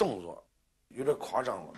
动作有点夸张了。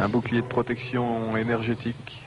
，un bouclier de protection énergétique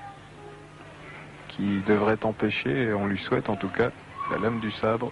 qui devrait empêcher, on lui souhaite en tout cas, la lame du sabre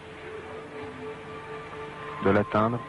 de l'atteindre.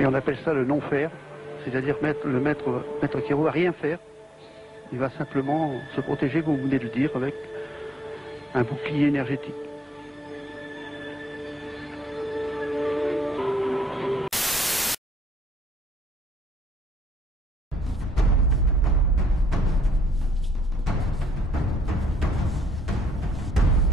Et on appelle ça le non-faire, c'est-à-dire le maître, maître ne va rien faire. Il va simplement se protéger, comme vous venez de le dire, avec un bouclier énergétique.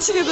to the.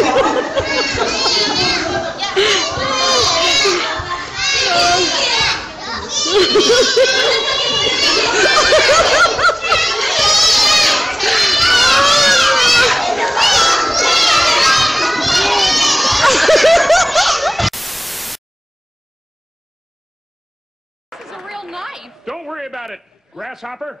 Don't worry about it, grasshopper.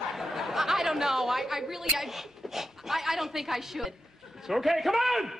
I, I don't know. I, I really, I, I, I don't think I should. It's okay, come on!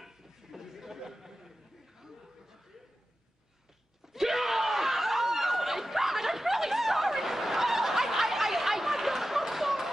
Oh my God! I'm really sorry. Oh, I, I, I, I,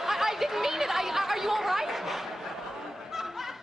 I, I didn't mean it. I, I- are you all right?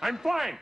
I'm fine.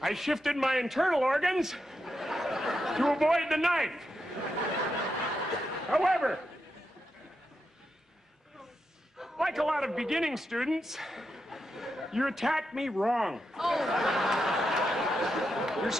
I shifted my internal organs to avoid the knife. However, like a lot of beginning students, you attacked me wrong. Oh, You're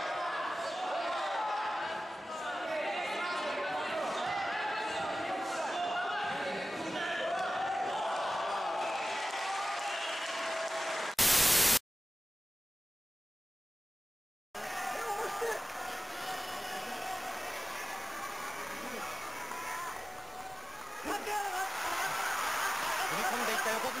み込んでいった横綱。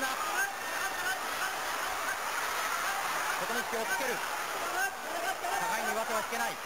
琴ノ若をつける。互いに上手は引けない。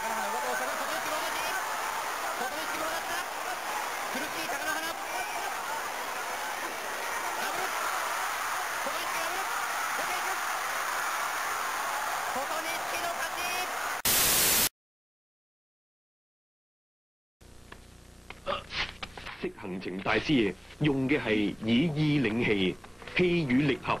式行程大師用嘅係以意領氣，氣與力合，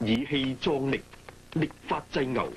以氣壯力，力發制牛。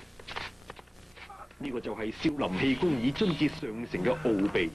呢、個就係少林氣功以津節上乘嘅奧秘。